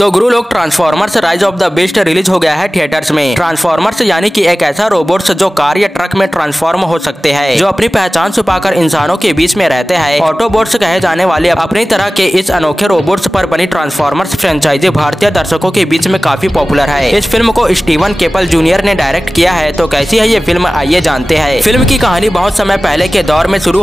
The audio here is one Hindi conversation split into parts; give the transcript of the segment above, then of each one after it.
तो गुरु लोग Transformers rise of the beasts release हो गया है थिएटर्स में। ट्रांसफॉर्मर्स यानी कि एक ऐसा रोबोट्स जो कार या ट्रक में ट्रांसफॉर्म हो सकते हैं, जो अपनी पहचान छुपाकर इंसानों के बीच में रहते हैं। ऑटोबोट्स कहे जाने वाले अपनी तरह के इस अनोखे रोबोट्स पर बनी ट्रांसफॉर्मर्स फ्रेंचाइजी भारतीय दर्शकों के बीच में काफ़ी पॉपुलर है। इस फ़िल्म को स्टीवन केपल जूनियर ने डायरेक्ट किया है तो कैसी है ये फ़िल्म आइए जानते हैं। फ़िल्म की कहानी बहुत समय पहले के दौर में शुरू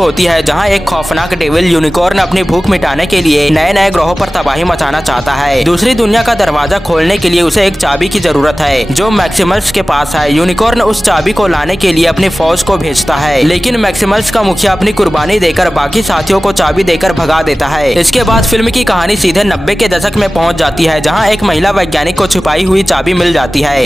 होती है, जहाँ एक खौफनाक डेविल यूनिकॉर्न अपनी भूख मिटाने के लिए नए नए ग्रहों पर तबाही मचाना चाहता है। दूसरी दुनिया का दरवाज़ा खोलने के लिए उसे एक चाबी की ज़रूरत है, जो मैक्सिमल्स के पास है। यूनिकॉर्न उस चाबी को लाने के लिए अपनी फौज को भेजता है, लेकिन मैक्सिमल्स का मुखिया अपनी कुर्बानी देकर बाकी साथियों को चाबी देकर भगा देता है। इसके बाद फ़िल्म की कहानी सीधे नब्बे के दशक में पहुँच जाती है, जहाँ एक महिला वैज्ञानिक को छुपाई हुई चाबी मिल जाती है।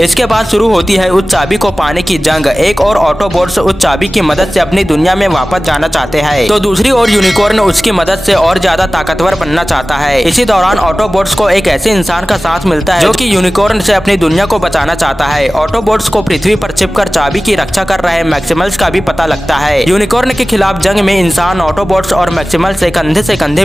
इसके बाद शुरू होती है उस चाबी को पाने की जंग। एक और ऑटोबोट्स उस चाबी की मदद से अपनी दुनिया में वापस जाना चाहते हैं। तो दूसरी ओर यूनिकॉर्न उसकी मदद से और ज़्यादा ताकतवर बनना चाहता है। इसी दौरान ऑटोबोट्स को एक ऐसे इंसान का साथ मिलता है, जो कि यूनिकॉर्न से अपनी दुनिया को बचाना चाहता है। ऑटोबोट्स को पृथ्वी पर छिपकर चाबी की रक्षा कर रहे मैक्सिमल्स का भी पता लगता है। यूनिकॉर्न के खिलाफ जंग में इंसान ऑटोबोट्स और मैक्सिमल से कंधे से कंधे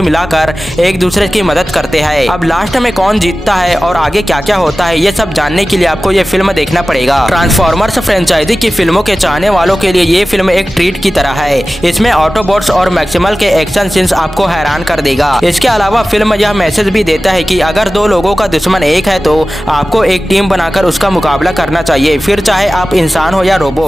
मिलाकर एक दूसरे की मदद करते हैं। अब लास्ट में कौन जीतता है और आगे क्या क्या होता है, ये सब जानने के लिए आपको ये फ़िल्म देखना पड़ेगा। ट्रांसफॉर्मर्स फ्रेंचाइजी की फ़िल्मों के चाहने वालों के लिए ये फ़िल्म एक ट्रीट की तरह है। इसमें ऑटोबोट्स और मैक्सिमल के एक्शन सीन्स आपको हैरान कर देगा। इसके अलावा फ़िल्म यह मैसेज भी देता है कि अगर दो लोगों का दुश्मन एक है तो आपको एक टीम बनाकर उसका मुकाबला करना चाहिए। फिर चाहे आप इंसान हो या रोबो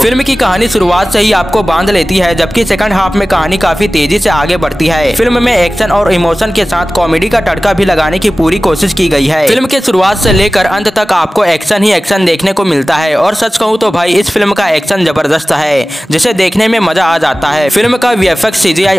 फ़िल्म की कहानी शुरुआत से ही आपको बाँध लेती है, जबकि सेकंड हाफ़ में कहानी काफ़ी तेज़ी से आगे बढ़ती है। फ़िल्म में एक्शन और इमोशन के साथ कॉमेडी का टड़का भी लगाने की पूरी कोशिश की गई है। फ़िल्म के शुरुआत से लेकर अंत तक आपको एक्शन ही एक्शन देखने को मिलता है, और सच कहूँ तो भाई, इस फ़िल्म का एक्शन ज़बरदस्त है, जिसे देखने में मज़ा आ जाता है। फ़िल्म का वी एफ़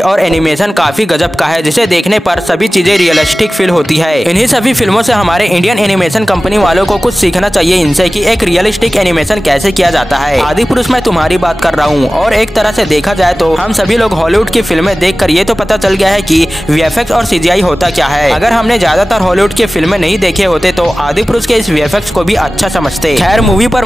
और एनिमेशन काफ़ी गजब का है, जिसे देखने पर सभी चीज़ें रियलिस्टिक फील होती है। इन्हीं सभी फ़िल्मों से हमारे इंडियन एनिमेशन कंपनी वालों को कुछ सीखना चाहिए इनसे कि एक रियलिस्टिक एनिमेशन कैसे किया जाता है। आदि पुरुष मैं तुम्हारी बात कर रहा हूँ और एक तरह से देखा जाए तो हम सभी लोग हॉलीवुड की फ़िल्में देख कर ये तो पता चल गया है की वी और सीजीआई होता क्या है। अगर हमने ज़्यादातर हॉलीवुड की फ़िल्में नहीं देखे होते तो आदि पुरुष के इस वी को भी अच्छा समझते। खैर मूवी पर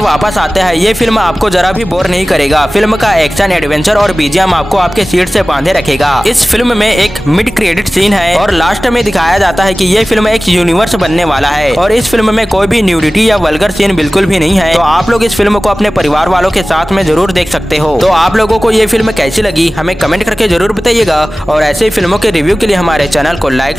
वापस आते हैं। ये फ़िल्म आपको जरा भी बोर नहीं करेगा। फ़िल्म का एक्शन एडवेंचर और बीजीएम आपको आपके सीट से बांधे रखेगा। इस फ़िल्म में एक मिड क्रेडिट सीन है और लास्ट में दिखाया जाता है कि ये फ़िल्म एक यूनिवर्स बनने वाला है। और इस फ़िल्म में कोई भी न्यूडिटी या वलगर सीन बिल्कुल भी नहीं है। तो आप लोग इस फ़िल्म को अपने परिवार वालों के साथ में ज़रूर देख सकते हो। तो आप लोगों को ये फ़िल्म कैसी लगी, हमें कमेंट करके ज़रूर बताइएगा। और ऐसे फ़िल्मों के रिव्यू के लिए हमारे चैनल को लाइक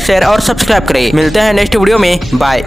शेयर और सब्सक्राइब करें। मिलते हैं नेक्स्ट वीडियो में। बाय